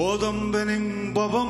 O adam benim babam.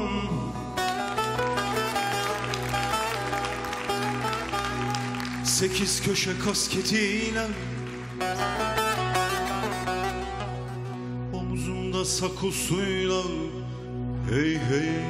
Sekiz köşe kasketiyle Omuzunda sakusuyla Hey hey.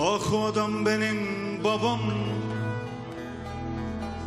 Ah o adam benim babam.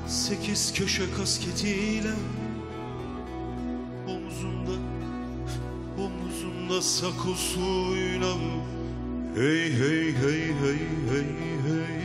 Sekiz köşe kasketiyle Omuzunda Omuzunda sakusuyla Hey hey hey hey hey hey.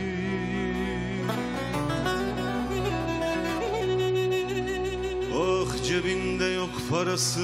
Ah cebinde yok parası.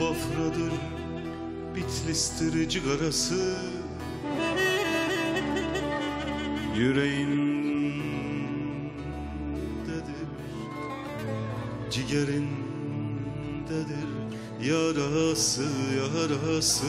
Bafradır Bitlis'tir cigarası. Yüreğindedir Cigerindedir Yarası yarası.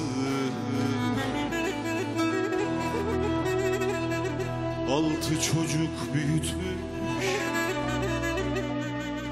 Altı çocuk büyütmüş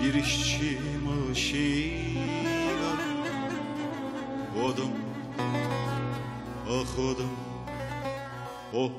Bir işçi maaşıyla adam Ah adam O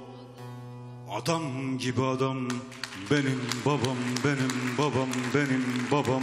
Adam gibi adam benim babam benim babam benim babam.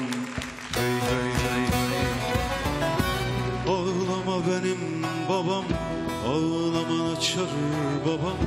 Hey hey hey Ağlama benim babam ağlaman açar babam.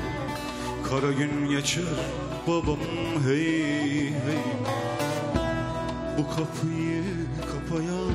Kara gün geçer babam hey hey. Bu kapıyı kapayan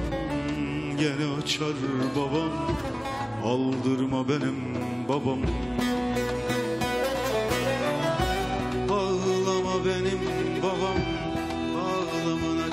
gene açar babam. Aldırma benim babam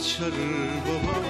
açar babam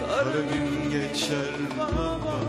Kara gün geçer babam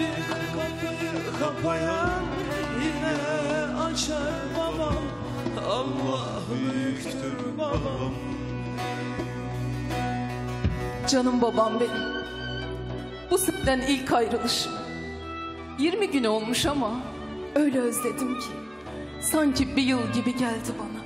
Bir kapıyı kapayan yine açar babam Allah büyüktür babam Canım babam benim. Bu senden ilk ayrılışım. 20 gün olmuş ama öyle özledim ki. Sanki bir yıl gibi geldi bana.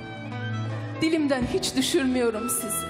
Dilimden hiç düşürmüyorum sizi.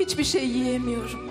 Hiçbir şey yiyemiyorum.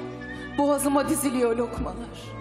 Boğazıma diziliyor lokmalar.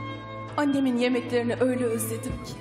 Annemin yemeklerini öyle özledim ki.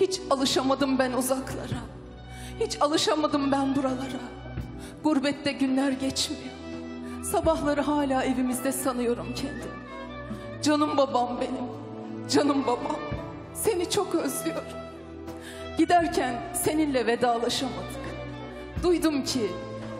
Hiç alışamadım ben uzaklara. Hiç alışamadım ben buralara. Gurbette günler geçmiyor. Sabahları hala evimizde sanıyorum kendimi. Canım babam benim. Canım babam. Seni çok özlüyorum. Giderken seninle vedalaşamadık. Duydum ki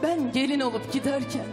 ben gelin olup giderken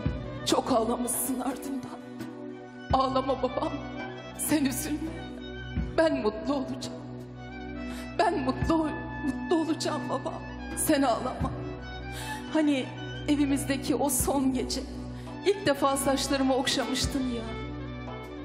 çok ağlamışsın ardından. Ağlama babam. Sen üzülme. Ben mutlu olacağım. Ben mutlu mutlu olacağım baba. Sen ağlama. Hani evimizdeki o son gece ilk defa saçlarımı okşamıştın ya.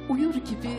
Uyur gibi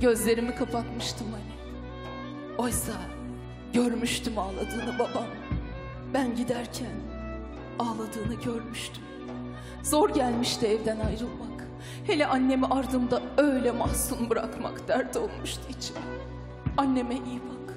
gözlerimi kapatmıştım hani. Oysa görmüştüm ağladığını babam. Ben giderken ağladığını görmüştüm. Zor gelmişti evden ayrılmak. Hele annemi ardımda öyle mahzun bırakmak dert olmuştu içime. Anneme iyi bak.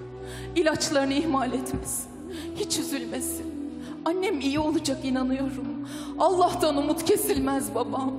İlaçlarını ihmal etmesin. Hiç üzülmesin. Annem iyi olacak inanıyorum. Allah'tan umut kesilmez babam.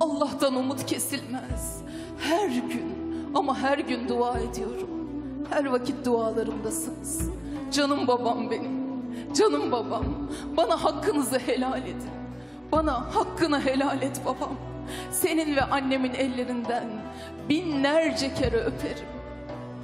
Allah'tan umut kesilmez. Her gün ama her gün dua ediyorum. Her vakit dualarımdasınız. Canım babam benim. Canım babam. Bana hakkınızı helal edin. Bana hakkını helal et babam. Senin ve annemin ellerinden binlerce kere öperim.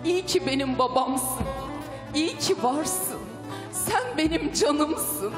İyi ki benim babamsın. İyi ki varsın. Sen benim canımsın.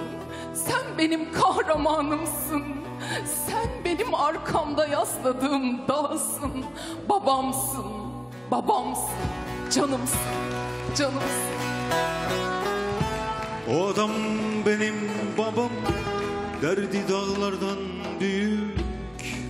Sen benim kahramanımsın. Sen benim arkamda yasladığım dağsın. Babamsın. Babamsın. Canımsın. Canımsın. O adam benim babam Derdi dağlardan büyük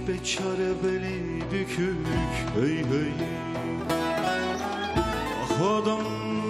Beçare beli bükük Hey hey. Ah o adam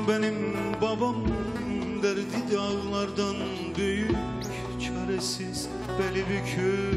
benim babam Derdi dağlardan büyük Çaresiz beli bükük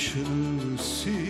yaşını silmemiş.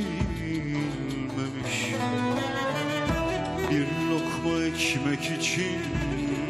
Bir lokma ekmek için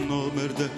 namerde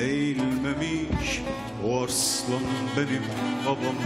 eğilmemiş. O arslan benim babam.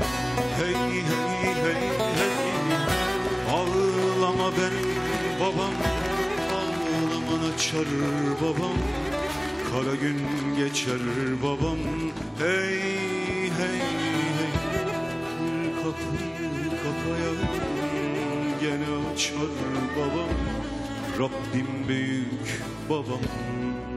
Hey hey hey hey. Ağlama benim babam. Ağlaman açar babam. Kara gün geçer babam. Hey hey hey. Kapıyı kapaya Gene açar babam. Rabbim büyük babam.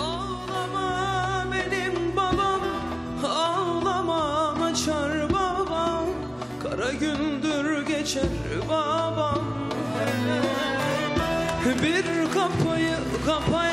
Ağlama benim babam. Ağlama açar babam. Kara gündür geçer babam. Bir kapıyı kapayan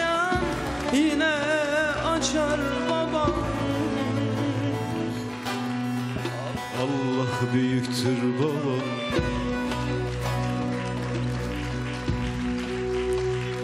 Allah büyüktür babam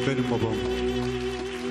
Benim babam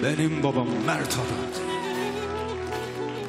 Benim babam mert adamdı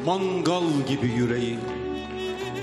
Mangal gibi yüreği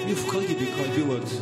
Yufka gibi kalbi vardı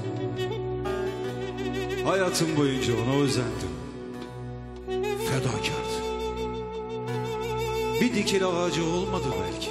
Hayatım boyunca ona özendim. Fedakardı Bir dikil ağacı olmadı belki.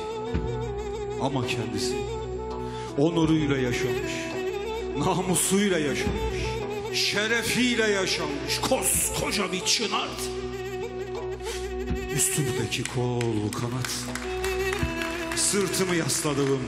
Ama kendisi onuruyla yaşamış, namusuyla yaşamış, şerefiyle yaşamış koskoca bir çınardı. Üstümdeki kol kanat, sırtımı yasladığım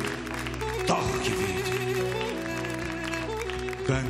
dağ gibiydi. Ben,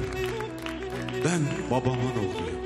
ben babamın oğluyum.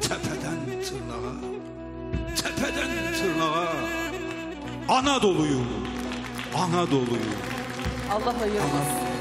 Tepeden tırnağa, tepeden tırnağa, Anadolu'yum, Anadolu'yum. Allah ayırmasın.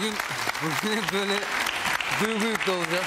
Bugün bugün hep böyle duygu yüklü olacağız.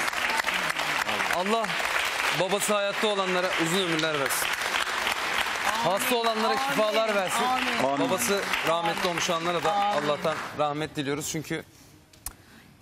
Allah babası hayatta olanlara uzun ömürler versin. Hasta olanlara şifalar versin. Babası rahmetli olmuş olanlara da Allah'tan rahmet diliyoruz. Çünkü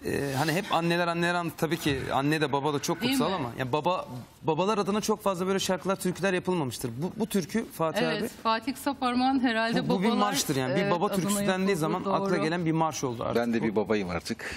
e, hani hep anneler anneler an tabii ki anne de baba da çok Değil kutsal mi? ama ya baba babalar adına çok fazla böyle şarkılar türküler yapılmamıştır. Bu, bu türkü Fatih abi Evet, Fatih Saparman herhalde bu, bu bir babalar, marştır yani. Bir evet, baba adına türküsü dendiği zaman doğru. akla gelen bir marş oldu artık. Ben de bu. bir babayım artık.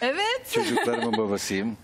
Evet. Çocuklarımın babasıyım.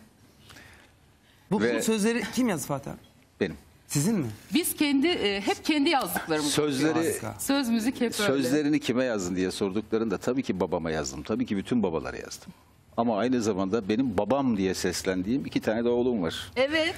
Bu, Ve- bu sözleri kim yazdı Fatih abi? Benim. Sizin mi? Biz kendi e, hep kendi yazdıklarımız. Sözleri Harika. Söz müzik hep öyle. sözlerini kime yazdın diye sorduklarında tabii ki babama yazdım. Tabii ki bütün babalara yazdım. Ama aynı zamanda benim babam diye seslendiğim iki tane de oğlum var. Evet.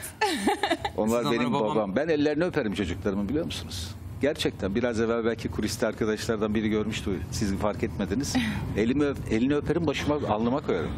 Onlar Siz benim babam- babam. Ben ellerini öperim çocuklarımın biliyor musunuz? Gerçekten biraz evvel belki kuliste arkadaşlardan biri görmüştü. Siz fark etmediniz. Elimi öp- elini öperim başıma alnıma koyarım.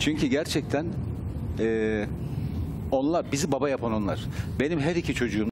Çünkü gerçekten e, onlar bizi baba yapan onlar. Benim her iki çocuğum